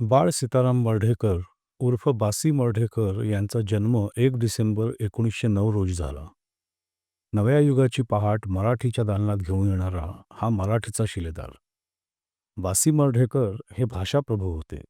बाळ सीताराम मर्ढेकर उर्फ बासी मर्ढेकर यांचा जन्म एक डिसेंबर एकोणीसशे नऊ रोजी झाला. नव्या युगाची पहाट मराठीच्या दालनात घेऊन येणारा हा मराठीचा शिलेदार. बासी मर्ढेकर हे भाषाप्रभू होते.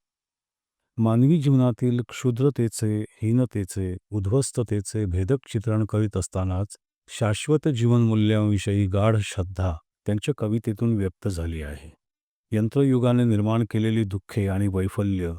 मानवी जीवनातील क्षुद्रतेचे, हीनतेचे, उद्ध्वस्ततेचे भेदक चित्रण करीत असतानाच शाश्वत जीवनमूल्यांविषयी गाढ श्रद्धा त्यांच्या कवितेतून व्यक्त झाली आहे. यंत्रयुगाने निर्माण केलेली दुःखे आणि वैफल्य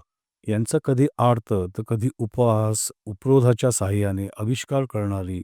यांचा कधी आर्त तर कधी उपहास उपरोधाच्या साह्याने आविष्कार करणारी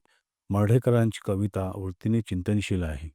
मर्ढेकरांची कविता वृत्तीने चिंतनशील आहे.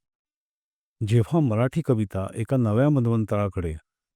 जेव्हा मराठी कविता एका नव्या मन्वंतराकडे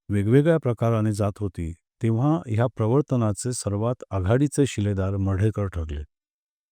वेगवेगळ्या प्रकाराने जात होती तेव्हा ह्या प्रवर्तनाचे सर्वात आघाडीचे शिलेदार मर्ढेकर ठरले.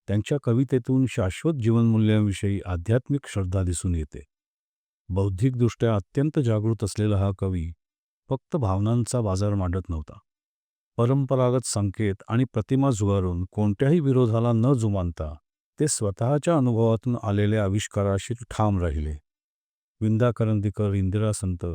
त्यांच्या कवितेतून शाश्वत जीवनमूल्यांविषयी आध्यात्मिक श्रद्धा दिसून येते. बौद्धिकदृष्ट्या अत्यंत जागृत असलेला हा कवी फक्त भावनांचा बाजार मांडत नव्हता. परंपरागत संकेत आणि प्रतिमा झुगारून कोणत्याही विरोधाला न जुमानता ते स्वतःच्या अनुभवातून आलेल्या आविष्काराशी ठाम राहिले. विंदा करंदीकर, इंदिरा संत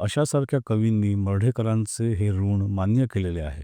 अशासारख्या कवींनी मर्ढेकरांचे हे ऋण मान्य केलेले आहे.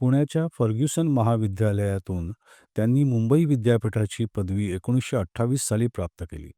पुण्याच्या फर्ग्युसन महाविद्यालयातून त्यांनी मुंबई विद्यापीठाची पदवी एकोणीसशे अठ्ठावीस साली प्राप्त केली.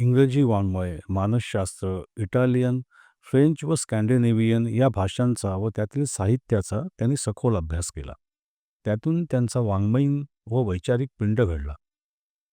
इंग्रजी वाङ्मय, मानसशास्त्र, इटालियन, फ्रेंच व स्कॅन्डिनेव्हियन या भाषांचा व त्यातील साहित्याचा त्यांनी सखोल अभ्यास केला. त्यातून त्यांचा वाङ्मयीन व वैचारिक पिंड घडला.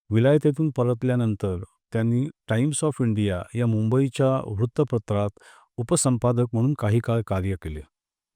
विलायतेतून परतल्यानंतर त्यांनी टाइम्स ऑफ इंडिया या मुंबईच्या वृत्तपत्रात उपसंपादक म्हणून काही काळ कार्य केले.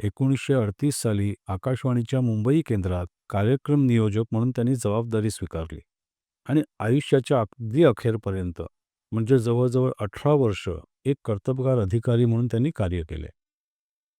एकोणीसशे अडतीस साली आकाशवाणीच्या मुंबई केंद्रात कार्यक्रम नियोजक म्हणून त्यांनी जबाबदारी स्वीकारली आणि आयुष्याच्या अगदी अखेरपर्यंत म्हणजे जवळजवळ अठरा वर्ष एक कर्तबगार अधिकारी म्हणून त्यांनी कार्य केले.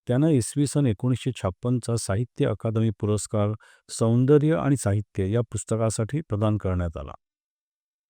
त्यांना इसवी सन एकोणीसशे छप्पनचा साहित्य अकादमी पुरस्कार सौंदर्य आणि साहित्य या पुस्तकासाठी प्रदान करण्यात आला.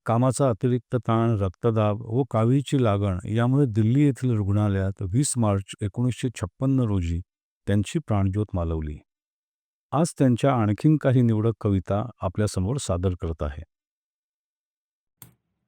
कामाचा अतिरिक्त ताण, रक्तदाब व कावीची लागण यामुळे दिल्ली येथील रुग्णालयात वीस मार्च एकोणीसशे छप्पन्न रोजी त्यांची प्राणज्योत मालवली. आज त्यांच्या आणखीन काही निवडक कविता आपल्यासमोर सादर करत आहे.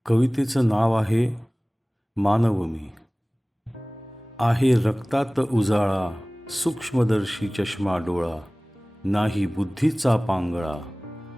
कवितेचं नाव आहे मानव मी. आहे रक्तात उजाळा, सूक्ष्मदर्शी चष्मा डोळा, नाही बुद्धीचा पांगळा,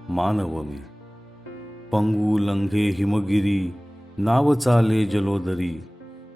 मानव मी. पंगू लंघे हिमगिरी, नाव चाले जलोदरी,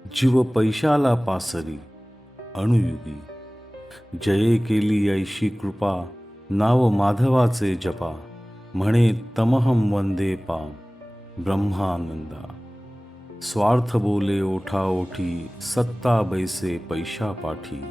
जीव पैशाला पासरी, अणुयुगी. जये केली ऐशी कृपा, नाव माधवाचे जपा, म्हणे तमहं वंदे पाम, ब्रह्मानंदा. स्वार्थ बोले ओठाओठी, सत्ता बैसे पैशापाठी,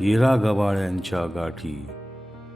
येरा गवाळ्यांच्या गाठी,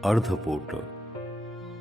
अर्धपोट.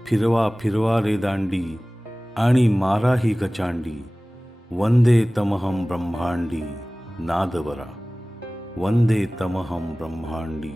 फिरवा फिरवा रे दांडी, आणि मारा ही गचांडी, वंदे तमहम ब्रह्मांडी, नादवरा वंदे तमहम ब्रह्मांडी,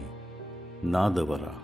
नादवरा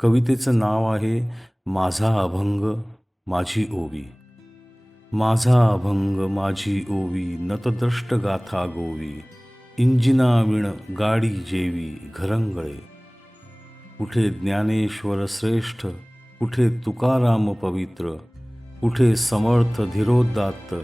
कवितेचं नाव आहे माझा अभंग माझी ओवी. माझा अभंग माझी ओवी, नतद्रष्ट गाथा गोवी, इंजिनाविण गाडी जेवी घरंगळे. कुठे ज्ञानेश्वर श्रेष्ठ, कुठे तुकाराम पवित्र, कुठे समर्थ धीरोदात्त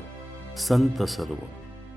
संत सर्व.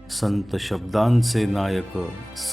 संत शब्दांचे नायक,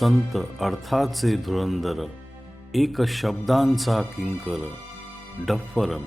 संत अर्थाचे धुरंदर, एक शब्दांचा किंकर, डफ्फर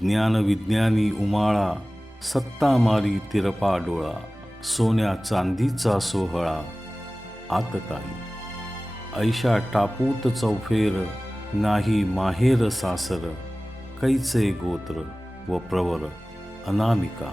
ज्ञानविज्ञानी उमाळा, सत्ता मारी तिरपा डोळा, सोन्या चांदीचा सोहळा, आतताई. ऐशा टापूत चौफेर, नाही माहेर सासर, कैचे गोत्र व प्रवर अनामिका.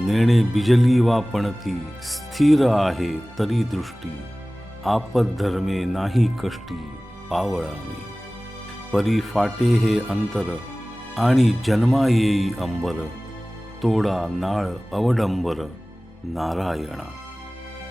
नेणे बिजली वा पणती, स्थिर आहे तरी दृष्टी, आपद धर्मे नाही कष्टी, पावळा मी. परी फाटे हे अंतर, आणि जन्मा येई अंबर, तोडा नाळ अवडंबर, नारायणा.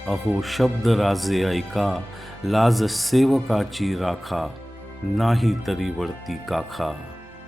अहो शब्द राजे ऐका, लाज सेवकाची राखा, नाही तरी वळती काखा,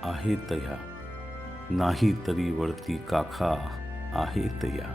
आहे तया. नाही तरी वळती काखा, आहे तया.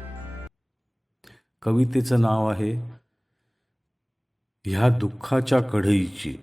कवितेचं नाव आहे ह्या दुःखाच्या कढईची.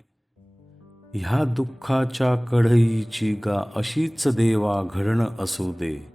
ह्या दुःखाच्या कढईची गा अशीच देवा घडण असू दे.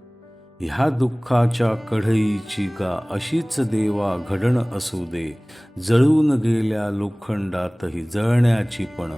ह्या दुःखाच्या कढईची गा अशीच देवा घडण असू दे. जळून गेल्या लोखंडातही जळण्याची पण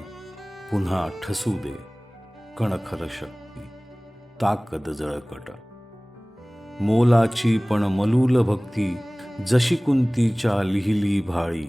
पुन्हा ठसू दे. कणखर शक्ती ताकद जळकट. मोलाची पण मलूल भक्ती जशी कुंतीच्या लिहिली भाळी.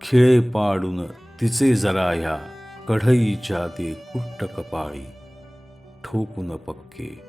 खिळे पाडून तिचे जरा ह्या कढईच्या ते कुट्ट कपाळी ठोकून पक्के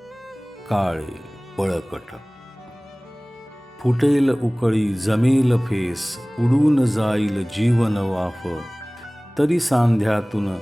काळे बळकट. फुटेल उकळी जमेल फेस उडून जाईल जीवन वाफ. तरी सांध्यातून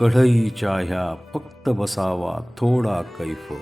कढईच्या ह्या फक्त बसावा थोडा कैफ.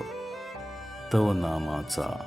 तव नामाचा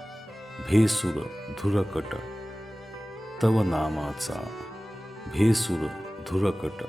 भेसुर धुरकट. तव नामाचा भेसुर धुरकट.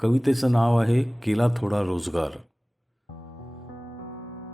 कवितेचं नाव आहे केला थोडा रोजगार.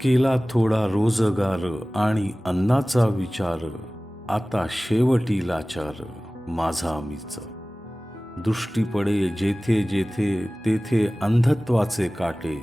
केला थोडा रोजगार आणि अन्नाचा विचार आता शेवटी लाचार माझा मीच. दृष्टी पडे जेथे जेथे तेथे अंधत्वाचे काटे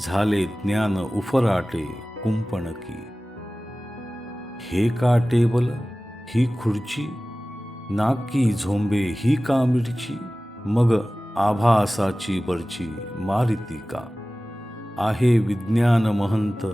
झाले ज्ञान उफराटे कुंपणकी हे का टेबल ही खुर्ची नाकी झोंबे ही का मिरची मग आभासाची वरची मारिती का आहे विज्ञान महंत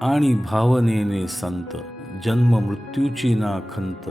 आणि भावनेने संत. जन्म मृत्यूची ना खंत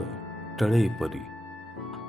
टळे परी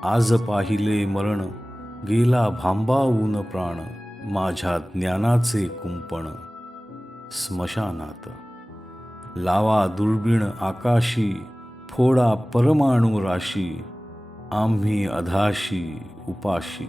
आज पाहिले मरण गेला भांबावून प्राण. माझ्या ज्ञानाचे कुंपण स्मशानात. लावा दुर्बीण आकाशी फोडा परमाणू राशी. आम्ही अधाशी उपाशी.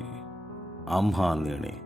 आम्हा नेणे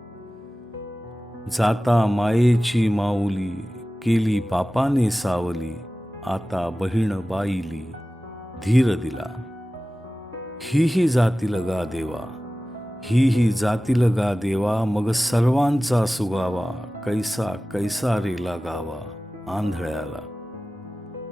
जाता मायेची माऊली केली पापाने सावली आता बहीण बाईली धीर दिला. ही ही जातील गा देवा ही ही जातील गा देवा मग सर्वांचा सुगावा कैसा कैसा रेला गावा आंधळ्याला.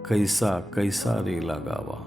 कैसा कैसा रे लागावा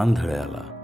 आंधळ्याला.